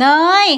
เนย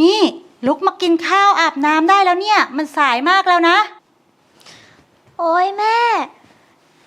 นี่ลุกมากินข้าวอาบน้ำได้แล้วเนี่ย มันสายมากแล้วนะ โอ้ยแม่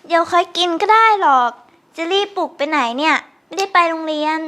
เดี๋ยวค่อยกินก็ได้หรอก จะรีบปลุกไปไหนเนี่ย ไม่ได้ไปโรงเรียน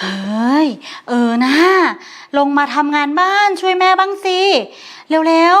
เฮ้ย เออนะ ลงมาทำงานบ้านช่วยแม่บ้างสิ เร็ว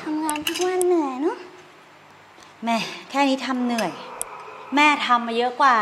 ทำงาน ทุกวันเหนื่อยเนาะๆแม่แค่นี้ทำเหนื่อย แม่ทำมาเยอะกว่า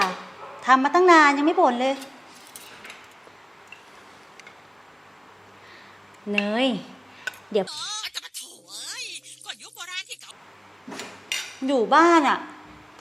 ทำมาตั้งนานยังไม่บ่นเลย เนย เดี๋ยวเออจะมาโถเอ้ยก็ยุคโบราณที่เก่าอยู่บ้านอะ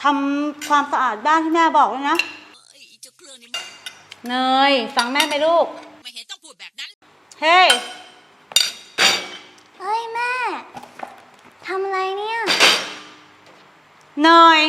ทำความสะอาดบ้านที่แม่บอกเลยนะเอ้ยเจ้าเครื่องนี้เนย ฟังแม่ไหมลูก ไม่เห็นต้องพูดแบบนั้น เฮ้ย เฮ้ยแม่ ทำอะไรเนี่ย เนย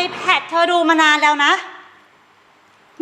iPad เธอดูมานานแล้วนะ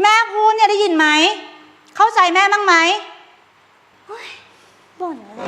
แม่พูดเนี่ยได้ยินไหม เข้าใจแม่บ้างไหม บ่นอะไร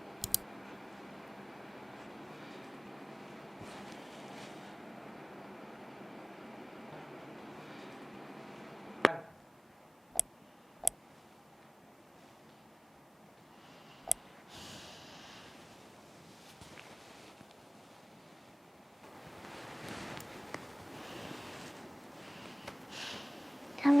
ทำไม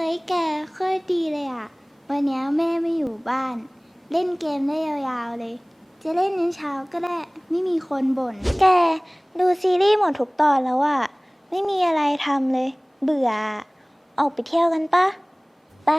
เฮ้ยแกโคตรดีเลยอะวันนี้แม่ไม่อยู่บ้าน เล่นเกมได้ยาวๆเลย จะเล่นยันเช้าก็ได้ ไม่มีคนบ่นแก ดูซีรีส์หมดทุกตอนแล้วอะไม่มีอะไรทำเลย เบื่อ ออกไปเที่ยวกันปะไป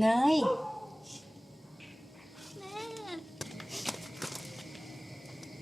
เนยแม่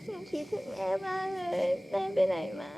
หนูคิดถึงแม่มากเลยแม่ไปไหนมา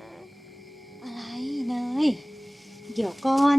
อะไรเนยเดี๋ยวก่อน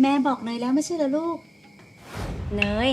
แม่บอกเนยแล้วไม่ใช่เหรอลูก เนย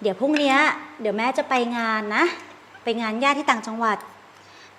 เดี๋ยวพรุ่งเนี้ย เดี๋ยวแม่จะไปงานนะ ไปงานญาติที่ต่างจังหวัด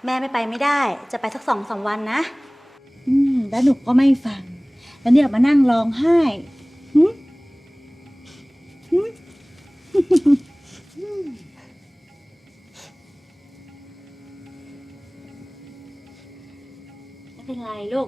แม่ไม่ไปไม่ได้ จะไปสักสองสามวันนะ อืม แล้วหนูก็ไม่ฟัง แล้วเนี่ยมานั่งร้องไห้หึหึ ลูก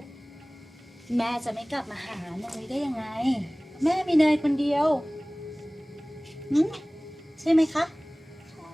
แม่จะไม่กลับมาหาเนยได้ยังไง แม่มีเนยคนเดียวหืมใช่ไหมคะใช่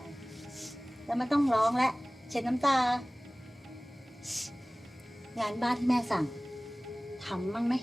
แล้วมันต้องร้องและเช็ดน้ำตา งานบ้านที่แม่สั่งทำบ้างไหม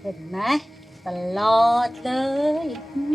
เห็นไหมตลอดเลยหืม